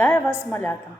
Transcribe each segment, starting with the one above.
Вітаю вас, малята!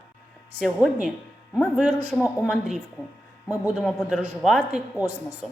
Сьогодні ми вирушимо у мандрівку. Ми будемо подорожувати космосом.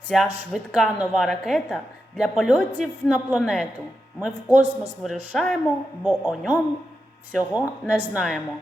Ця швидка нова ракета для польотів на планету. Ми в космос вирушаємо, бо о ньому всього не знаємо.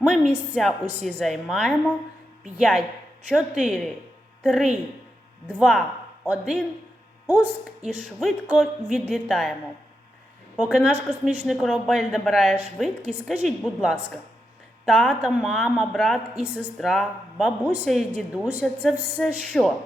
Ми місця усі займаємо. 5, 4, 3, 2, 1. Пуск і швидко відлітаємо. Поки наш космічний корабель набирає швидкість, скажіть, будь ласка, тата, мама, брат і сестра, бабуся і дідуся це все що?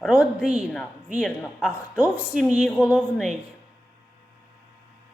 Родина, вірно. А хто в сім'ї головний?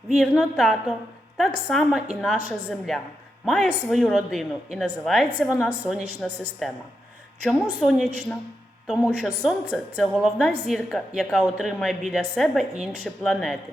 Вірно, тато. Так само і наша земля має свою родину і називається вона сонячна система. Чому сонячна? Тому що Сонце це головна зірка, яка отримує біля себе інші планети.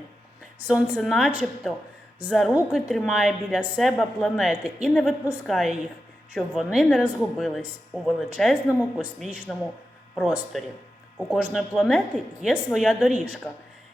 Сонце начебто за руки тримає біля себе планети і не випускає їх, щоб вони не розгубились у величезному космічному просторі. У кожної планети є своя доріжка,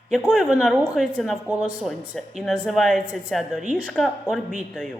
якою вона рухається навколо Сонця, і називається ця доріжка орбітою.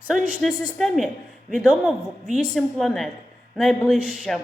В сонячній системі відомо вісім планет. Найближча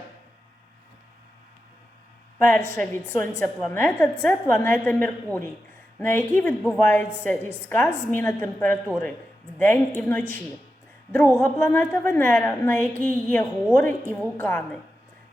Перша від Сонця планета це планета Меркурій, на якій відбувається різка зміна температури вдень і вночі. Друга планета Венера, на якій є гори і вулкани.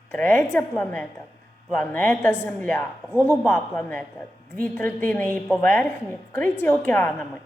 Третя планета планета Земля, голуба планета. Дві третини її поверхні вкриті океанами.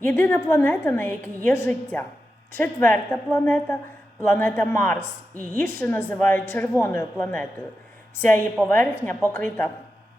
Єдина планета, на якій є життя. Четверта планета планета Марс. Її ще називають червоною планетою. Вся її поверхня покрита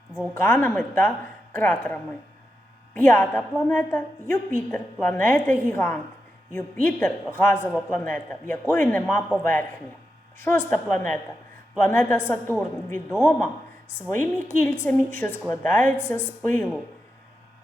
вулканами та кратерами. П'ята планета Юпітер, планета Гігант. Юпітер газова планета, в якої нема поверхні. Шоста планета планета Сатурн, відома своїми кільцями, що складаються з пилу,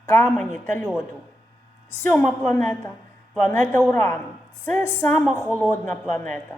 камені та льоду. Сьома планета планета Уран. Це сама холодна планета.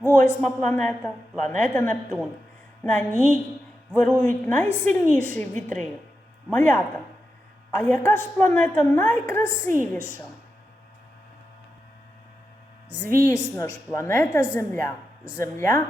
Восьма планета планета Нептун. На ній вирують найсильніші вітри. Малята. А яка ж планета найкрасивіша? Звісно ж, планета Земля. Земля,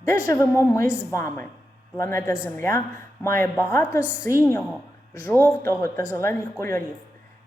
де живемо ми з вами. Планета Земля має багато синього, жовтого та зелених кольорів.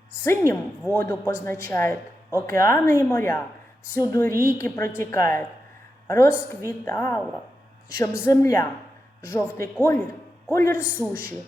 Синім воду позначають, океани і моря, всюди ріки протікають. Розквітала, щоб земля, жовтий колір, колір суші.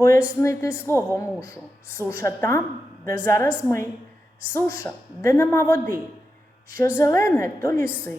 Пояснити слово мушу. Суша там, де зараз ми, суша, де нема води. Що зелене, то ліси.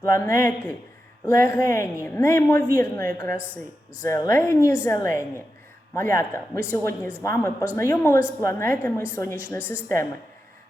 Планети, легені, неймовірної краси, зелені, зелені. Малята, ми сьогодні з вами познайомилися з планетами сонячної системи.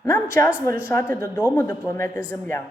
Нам час вирушати додому до планети Земля.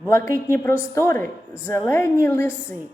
Блакитні простори, зелені лиси.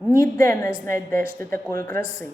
Ніде не знайдеш ти такої краси.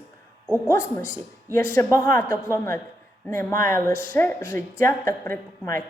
У космосі є ще багато планет, немає лише життя та прикмет.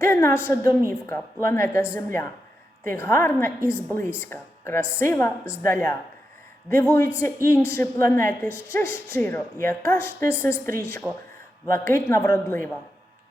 Де наша домівка, планета Земля? Ти гарна і зблизька, красива здаля. Дивуються інші планети ще щиро, яка ж ти, сестричко, блакитна вродлива.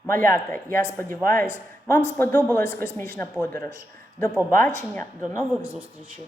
Малята, я сподіваюсь, вам сподобалась космічна подорож. До побачення, до нових зустрічей!